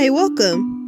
Hi, welcome.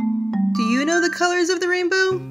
Do you know the colors of the rainbow?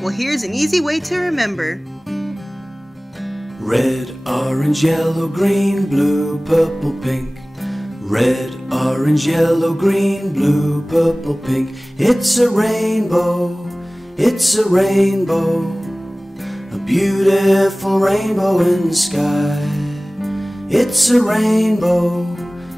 Well, here's an easy way to remember. Red, orange, yellow, green, blue, purple, pink. Red, orange, yellow, green, blue, purple, pink. It's a rainbow, it's a rainbow. A beautiful rainbow in the sky. It's a rainbow,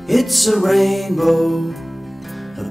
it's a rainbow.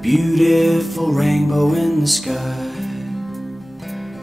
Beautiful rainbow in the sky.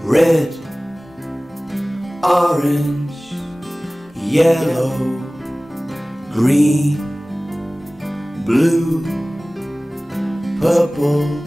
Red, orange, yellow, green, blue, purple,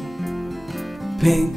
pink.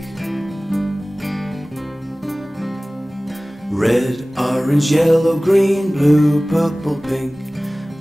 Red, orange, yellow, green, blue, purple, pink.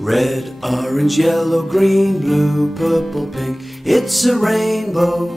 Red, orange, yellow, green, blue, purple, pink. It's a rainbow,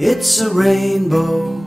it's a rainbow.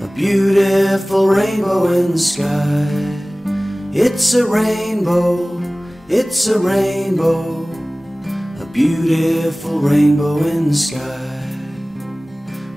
A beautiful rainbow in the sky. It's a rainbow, it's a rainbow. A beautiful rainbow in the sky.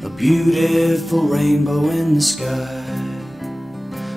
A beautiful rainbow in the sky.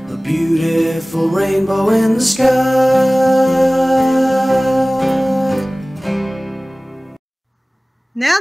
A beautiful rainbow in the sky.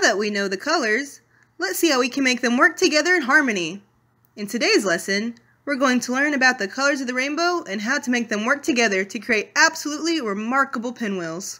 That we know the colors, let's see how we can make them work together in harmony. In today's lesson, we're going to learn about the colors of the rainbow and how to make them work together to create absolutely remarkable pinwheels.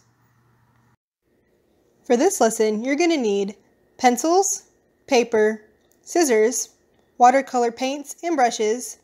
For this lesson, you're going to need pencils, paper, scissors, watercolor paints and brushes,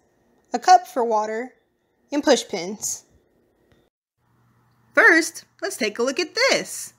a cup for water, and push pins. First, let's take a look at this.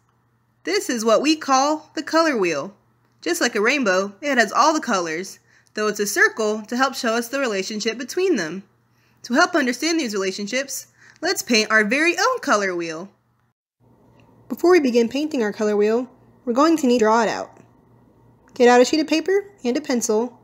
This is what we call the color wheel. Just like a rainbow, it has all the colors, though it's a circle to help show us the relationship between them. To help understand these relationships, let's paint our very own color wheel. Before we begin painting our color wheel, we're going to need to draw it out. Get out a sheet of paper and a pencil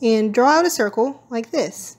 and draw out a circle like this.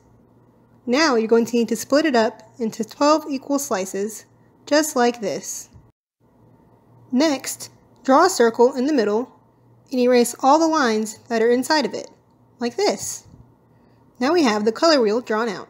Now you're going to need to split it up into 12 equal slices, just like this. Next, draw a circle in the middle and erase all the lines that are inside of it, like this. Now we have the color wheel drawn out.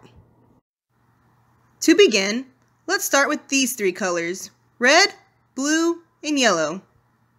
To begin, let's start with these three colors, red, blue, and yellow.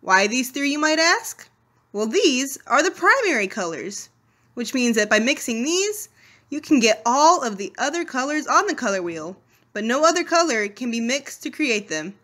Why these three, you might ask? Well, these are the primary colors, which means that by mixing these, you can get all of the other colors on the color wheel, but no other color can be mixed to create them.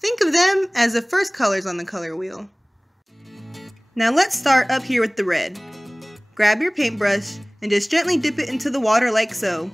Think of them as the first colors on the color wheel. Now let's start up here with the red. Grab your paintbrush and just gently dip it into the water like so.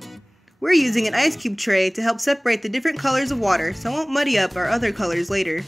We're using an ice cube tray to help separate the different colors of water so it won't muddy up our other colors later.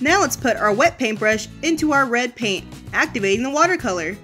Now let's put our wet paintbrush into our red paint, activating the watercolor.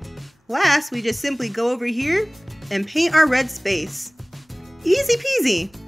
Last, we just simply go over here and paint our red space. Easy peasy!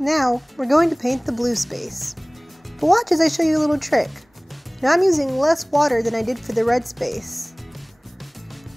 Now, we're going to paint the blue space. But watch as I show you a little trick. Now I'm using less water than I did for the red space.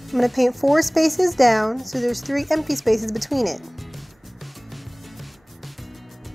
I'm going to paint four spaces down so there's three empty spaces between it.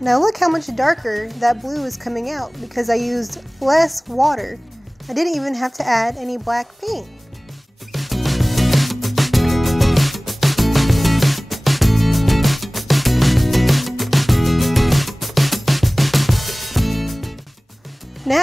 Now look how much darker that blue is coming out because I used less water. I didn't even have to add any black paint.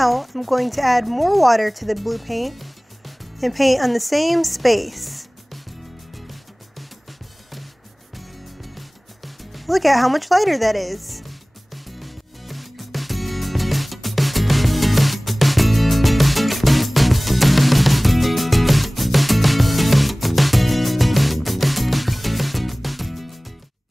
Now I'm going to add more water to the blue paint and paint on the same space. Look at how much lighter that is.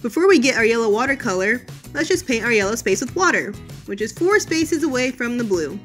Before we get our yellow watercolor, let's just paint our yellow space with water, which is four spaces away from the blue.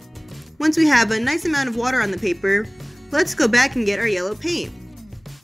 Once we have a nice amount of water on the paper, let's go back and get our yellow paint.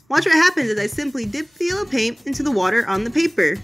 Watch what happens as I simply dip the yellow paint into the water on the paper.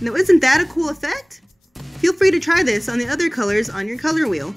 Now isn't that a cool effect? Feel free to try this on the other colors on your color wheel.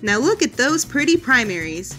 Now look at those pretty primaries.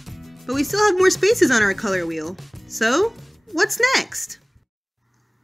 But we still have more spaces on our color wheel. So, what's next?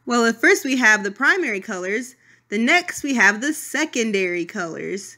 Well, if first we have the primary colors, the next we have the secondary colors.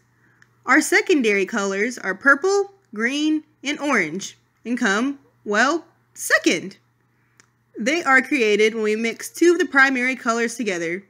Our secondary colors are purple, green, and orange, and come, well, second. They are created when we mix two of the primary colors together.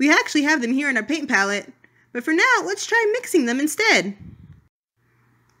We actually have them here in our paint palette, but for now, let's try mixing them instead.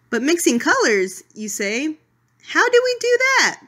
But mixing colors, you say? How do we do that?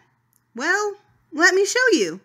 Well, let me show you.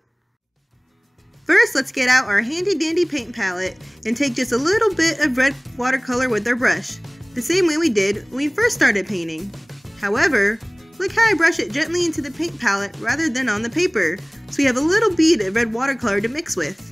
First, let's get out our handy dandy paint palette and take just a little bit of red watercolor with our brush, the same way we did when we first started painting. However, look how I brush it gently into the paint palette rather than on the paper, so we have a little bead of red watercolor to mix with.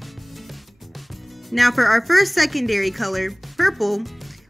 Now for our first secondary color, purple,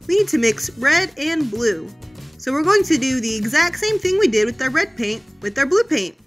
we need to mix red and blue. So we're going to do the exact same thing we did with our red paint with our blue paint.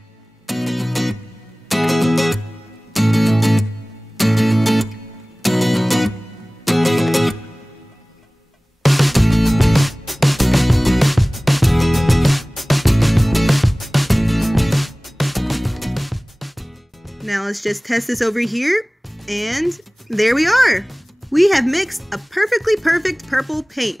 Now let's just test this over here, and there we are. We have mixed a perfectly perfect purple paint.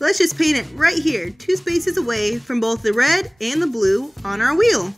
Let's just paint it right here, two spaces away from both the red and the blue on our wheel.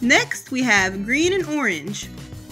Next, we have green and orange.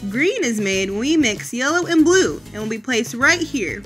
Green is made when we mix yellow and blue and will be placed right here.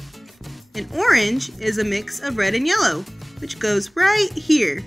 And orange is a mix of red and yellow, which goes right here.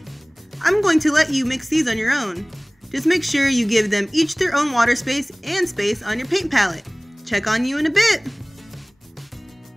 I'm going to let you mix these on your own. Just make sure you give them each their own water space and space on your paint palette. Check on you in a bit.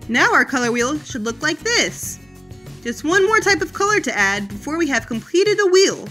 Now our color wheel should look like this. Just one more type of color to add before we have completed the wheel.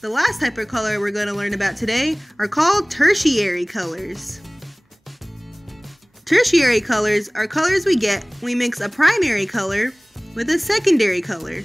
The last type of color we're going to learn about today are called tertiary colors. Tertiary colors are colors we get when we mix a primary color with a secondary color.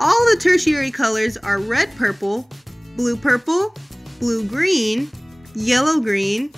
All the tertiary colors are red purple, blue purple, blue green, yellow green,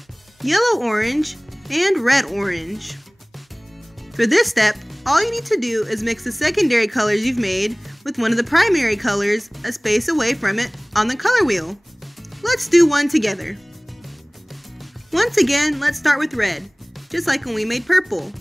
yellow orange, and red orange. For this step, all you need to do is mix the secondary colors you've made with one of the primary colors a space away from it on the color wheel. Let's do one together. Once again, let's start with red just like when we made purple.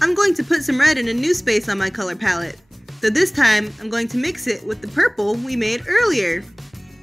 I'm going to put some red in a new space on my color palette, though this time I'm going to mix it with the purple we made earlier.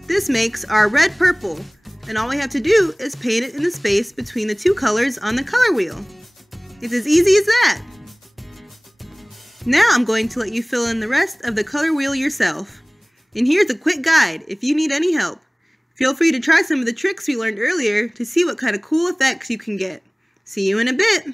This makes our red purple, and all we have to do is paint it in the space between the two colors on the color wheel. It's as easy as that. Now I'm going to let you fill in the rest of the color wheel yourself. And here's a quick guide if you need any help. Feel free to try some of the tricks we learned earlier to see what kind of cool effects you can get. See you in a bit.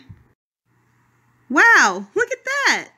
Wow, look at that!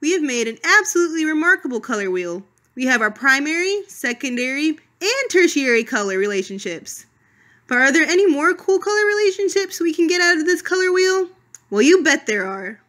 We have made an absolutely remarkable color wheel. We have our primary, secondary, and tertiary color relationships. But are there any more cool color relationships we can get out of this color wheel? Well, you bet there are.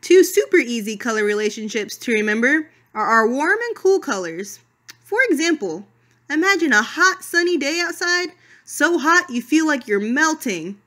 Two super easy color relationships to remember are our warm and cool colors. For example, imagine a hot sunny day outside, so hot you feel like you're melting.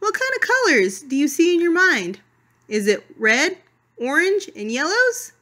What kind of colors do you see in your mind? Is it red, orange, and yellows?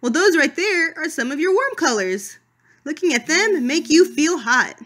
Well, those right there are some of your warm colors. Looking at them make you feel hot.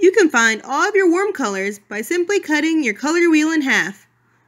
You can find all of your warm colors by simply cutting your color wheel in half.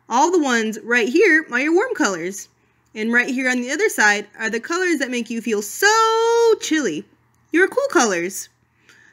All the ones right here are your warm colors. And right here on the other side are the colors that make you feel so chilly. Your cool colors.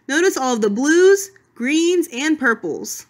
Notice all of the blues, greens, and purples.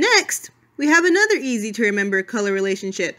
Next, we have another easy to remember color relationship,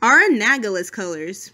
our analogous colors.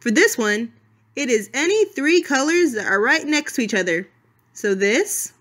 For this one, it is any three colors that are right next to each other. So this,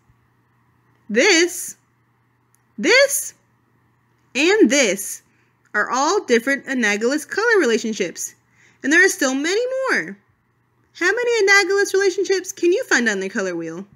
this, this, and this are all different analogous color relationships. And there are still many more. How many analogous relationships can you find on the color wheel?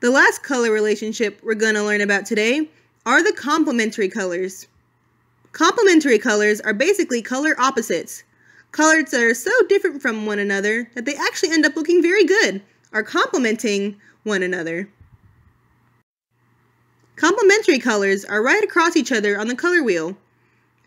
The last color relationship we're going to learn about today are the complementary colors. Complementary colors are basically color opposites. Colors that are so different from one another that they actually end up looking very good, are complementing one another. Complementary colors are right across each other on the color wheel.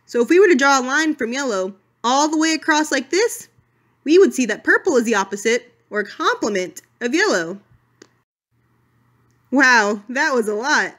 So if we were to draw a line from yellow all the way across like this, we would see that purple is the opposite, or complement, of yellow. Wow, that was a lot.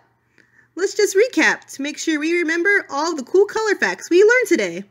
Let's just recap to make sure we remember all the cool color facts we learned today.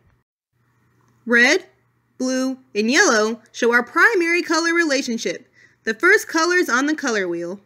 Red, blue, and yellow show our primary color relationship, the first colors on the color wheel.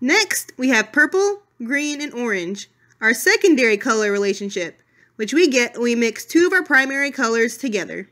Next, we have purple, green, and orange, our secondary color relationship, which we get when we mix two of our primary colors together.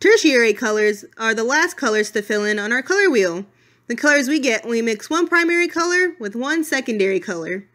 Tertiary colors are the last colors to fill in on our color wheel, the colors we get when we mix one primary color with one secondary color.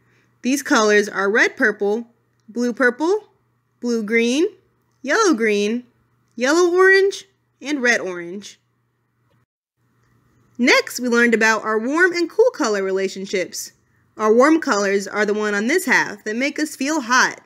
These colors are red purple, blue purple, blue green, yellow green, yellow orange, and red orange. Next, we learned about our warm and cool color relationships. Our warm colors are the one on this half that make us feel hot,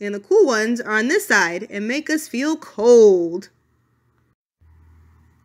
and the cool ones are on this side and make us feel cold.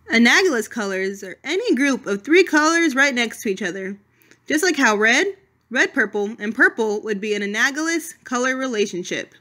Analogous colors are any group of three colors right next to each other. Just like how red, red purple, and purple would be an analogous color relationship.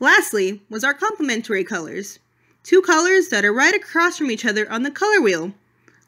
Lastly was our complementary colors. Two colors that are right across from each other on the color wheel.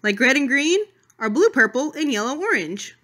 Like red and green are blue purple and yellow orange.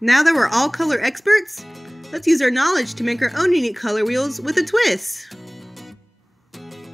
Now that we're all color experts, let's use our knowledge to make our own unique color wheels with a twist.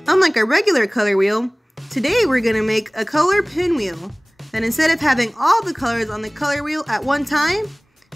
Unlike a regular color wheel, today we're going to make a color pinwheel. And instead of having all the colors on the color wheel at one time,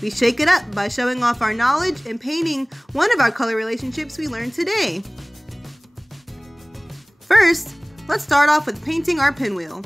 we shake it up by showing off our knowledge and painting one of our color relationships we learned today. First, let's start off with painting our pinwheel.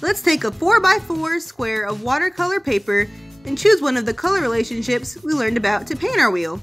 Let's take a 4x4 square of watercolor paper and choose one of the color relationships we learned about to paint our wheel.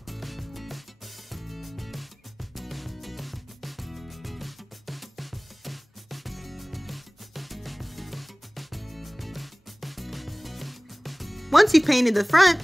Once you've painted the front,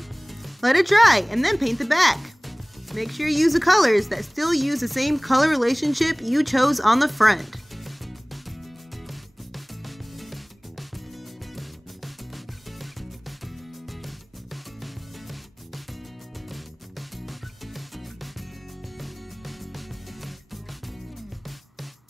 let it dry and then paint the back. Make sure you use the colors that still use the same color relationship you chose on the front.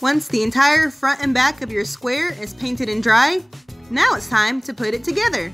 Once the entire front and back of your square is painted and dry, now it's time to put it together.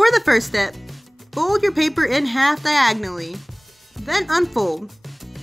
For the first step, fold your paper in half diagonally, then unfold.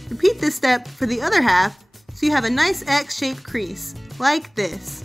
Repeat this step for the other half so you have a nice X-shaped crease, like this.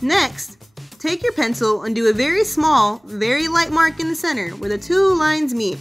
Next, take your pencil and do a very small, very light mark in the center where the two lines meet.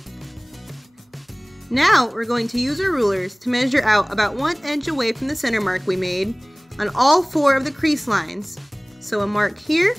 Now we're going to use our rulers to measure out about one inch away from the center mark we made on all four of the crease lines. So a mark here,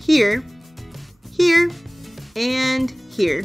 here, here, and here.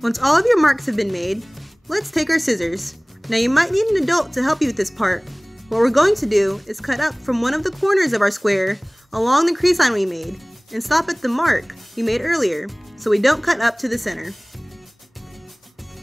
Once all of your marks have been made, let's take our scissors. Now you might need an adult to help you with this part. What we're going to do is cut up from one of the corners of our square along the crease line we made and stop at the mark we made earlier so we don't cut up to the center.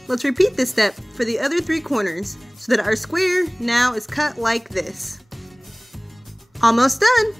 Let's repeat this step for the other three corners so that our square now is cut like this. Almost done!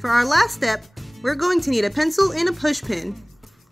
For our last step, we're going to need a pencil and a push pin.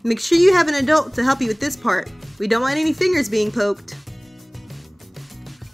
Make sure you have an adult to help you with this part. We don't want any fingers being poked.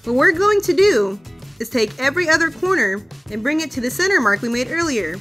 What we're going to do is take every other corner and bring it to the center mark we made earlier,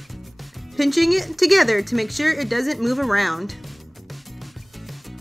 pinching it together to make sure it doesn't move around.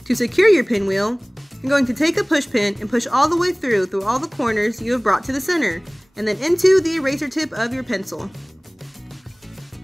To secure your pinwheel, you're going to take a push pin and push all the way through through all the corners you have brought to the center, and then into the eraser tip of your pencil.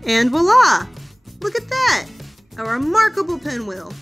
And voila! Look at that! A remarkable pinwheel.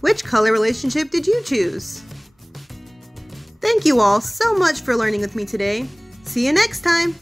Which color relationship did you choose? Thank you all so much for learning with me today. See you next time!